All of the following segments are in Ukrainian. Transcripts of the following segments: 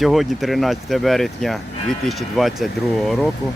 Сьогодні 13 вересня 2022 року.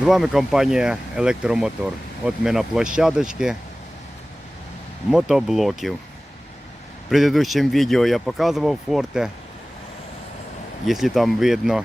З вами компанія Електромотор. От ми на площадочці мотоблоків. В предыдущем відео я показував форте. Якщо там видно,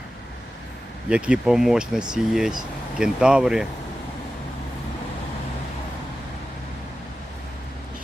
які по мощності є кентаври.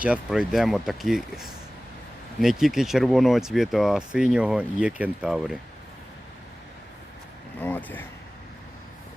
Зараз пройдемо такі не тільки червоного цвіту, а синього є кентаври. От.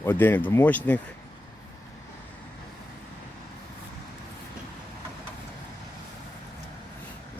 Один з мощних.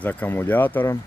З акумулятором.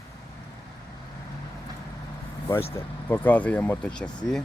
Бачите, показує моточаси.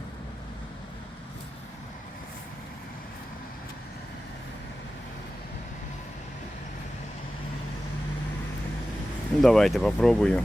Ну, давайте попробую.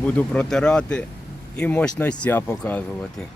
Буду протирати і мощностя показувати.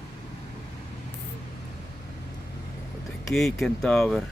Отакий кентавр.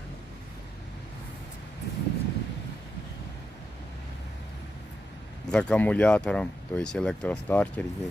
З акумулятором, тобто електростартер є.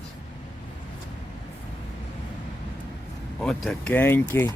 Отакенький.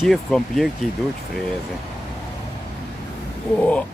Всі в комплекті йдуть фрези. О!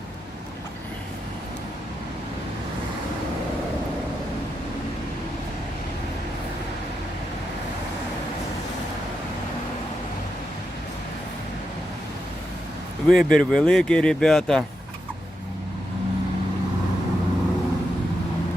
Вибір великий, ребята.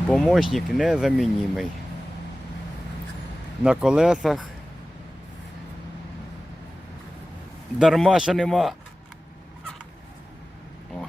Помощник незамінімий. На колесах. Дарма, що нема. О.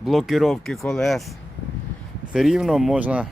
Блокіровки колес. Все рівно можна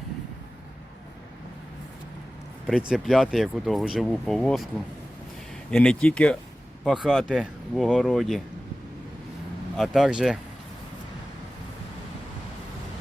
прицепляти яку-то гужеву повозку. І не тільки пахати в огороді, а також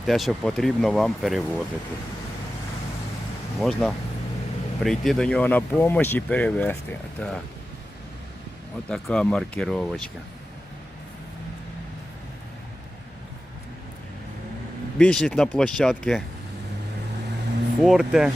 те, що потрібно вам перевозити. Можна прийти до нього на допомогу і перевезти. Отак. Отака маркировочка. Більшість на площадці Форте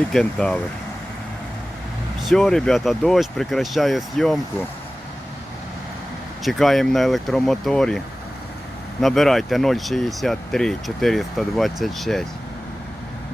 і Кентавр. Все, ребята, дощ, прекращаю зйомку. Чекаємо на електромоторі. Набирайте 063 426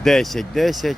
10 10.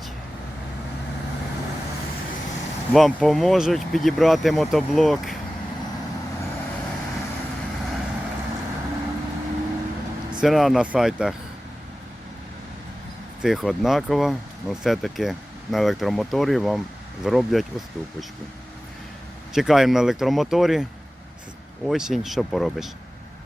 Вам поможуть підібрати мотоблок. Ціна на сайтах цих однакова, але все-таки на електромоторі вам зроблять уступочку. Чекаємо на електромоторі. Осінь, що поробиш?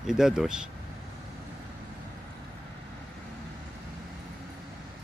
Іде дощ.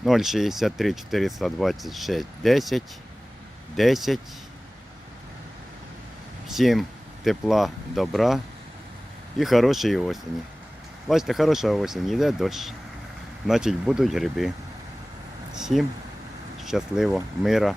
063 426 10 10. Всім тепла, добра і хорошої осені. Бачите, хороша осінь, йде дощ. Значить будуть гриби. Всім щасливо, мира,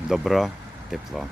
добра, тепла.